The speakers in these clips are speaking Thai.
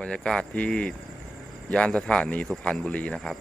บรรยากาศที่ย่านสถานีสุพรรณบุรีนะครับ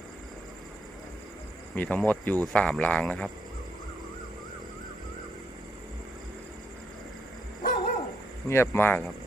มีทั้งหมดอยู่สามรางนะครับ เงียบมากครับ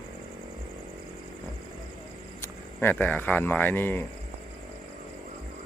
แม้แต่อาคารไม้นี่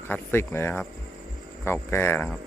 คลาสสิกเลยนะครับ เก่าแก่นะครับ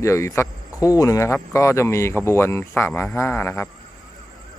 เดี๋ยวอีกสักคู่หนึ่งนะครับ ก็จะมีขบวนสามห้านะครับ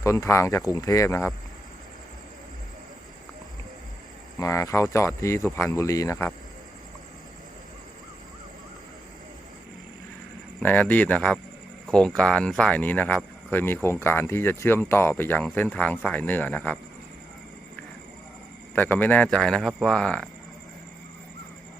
ต้นทางจากกรุงเทพนะครับ มาเข้าจอดที่สุพรรณบุรีนะครับ ในอดีตนะครับ โครงการสายนี้นะครับ เคยมีโครงการที่จะเชื่อมต่อไปยังเส้นทางสายเหนือนะครับ แต่ก็ไม่แน่ใจนะครับว่า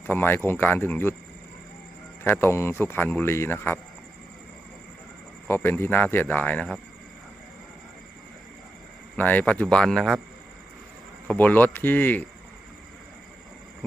ทำไมโครงการถึงหยุดแค่ตรงสุพรรณบุรีนะครับ ก็เป็นที่น่าเสียดายนะครับ ในปัจจุบันนะครับ ขบวนรถที่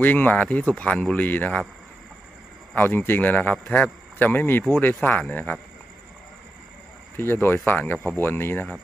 วิ่งมาที่สุพรรณบุรีนะครับ เอาจริง ๆ เลยนะครับ แทบจะไม่มีผู้โดยสารเลยนะครับ ที่จะโดยสารกับขบวนนี้นะครับ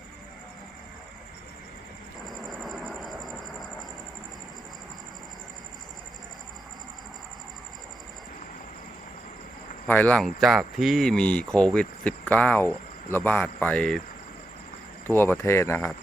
ภายหลังจากที่มีโควิด -19 ระบาดไปทั่วประเทศนะครับ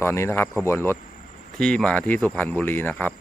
ตอนนี้นะครับขบวนรถที่มาที่สุพรรณบุรีนะครับ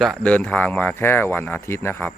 จะเดินทางมาแค่วันอาทิตย์นะครับ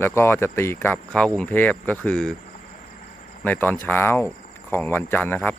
แล้วก็จะตีกลับเข้ากรุงเทพก็คือ ในตอนเช้าของวันจันทร์นะครับ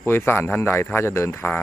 ผู้โดยสารท่านใดถ้าจะเดินทาง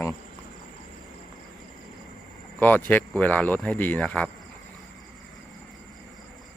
ก็เช็คเวลารถให้ดีนะครับ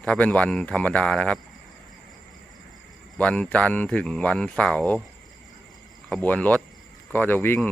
ถ้าเป็นวันธรรมดานะครับ วันจันทร์ถึงวันเสาร์ขบวนรถก็จะวิ่ง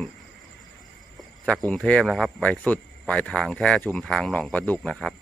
จากกรุงเทพนะครับ ไปสุดปลายทางแค่ชุมทางหนองประดุกนะครับ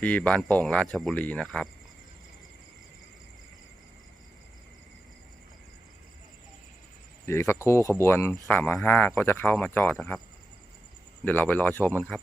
ที่บ้านโป่งราชบุรีนะครับ เดี๋ยวอีกสักครู่ขบวนสามห้าก็จะเข้ามาจอดนะครับ เดี๋ยวเราไปรอชมกันครับ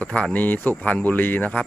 สถานีสุพรรณบุรีนะครับ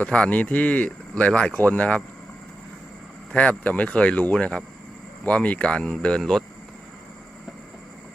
สถานีที่หลาย ๆ คนนะครับ แทบจะไม่เคยรู้นะครับ ว่ามีการเดินรถ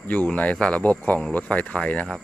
อยู่ในสารระบบของรถไฟไทยนะครับ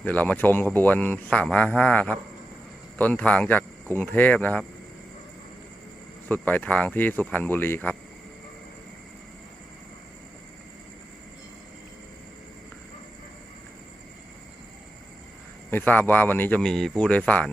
เดี๋ยวเรามาชมขบวน 355 ครับ ต้นทางจากกรุงเทพนะครับ สุดปลายทางที่สุพรรณบุรีครับ ไม่ทราบว่าวันนี้จะมีผู้โดยสาร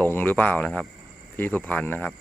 ลงหรือเปล่านะครับ ที่สุพรรณนะครับ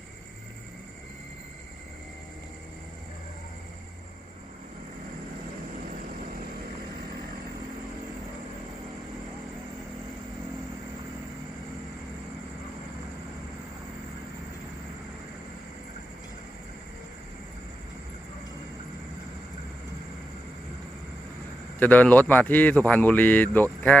จะเดินรถมาที่สุพรรณบุรีโดแค่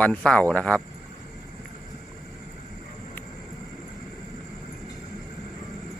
วันเสาร์นะครับ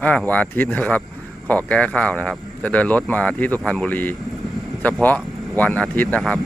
อ่าวันอาทิตย์นะครับ ขอแก้ข่าวนะครับ จะเดินรถมาที่สุพรรณบุรี เฉพาะวันอาทิตย์นะครับ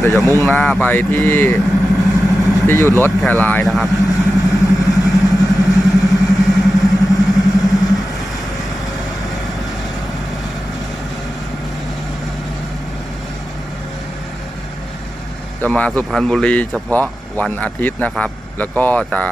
เดี๋ยวจะมุ่งหน้าไปที่ที่หยุดรถแครายนะครับ จะมาสุพรรณบุรีเฉพาะวันอาทิตย์นะครับ แล้วก็จะ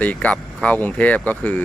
ตีกลับเข้ากรุงเทพก็คือ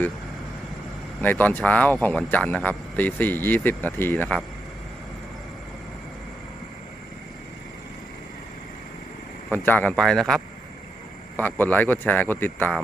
ในตอนเช้าของวันจันทร์นะครับตีสี่ยี่สิบนาทีนะครับ ก่อนจากกันไปนะครับ ฝากกดไลค์กดแชร์กดติดตาม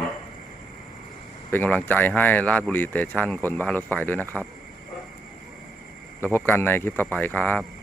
เป็นกำลังใจให้ราชบุรีเตชันคนบ้านรถไฟด้วยนะครับ แล้วพบกันในคลิปต่อไปครับ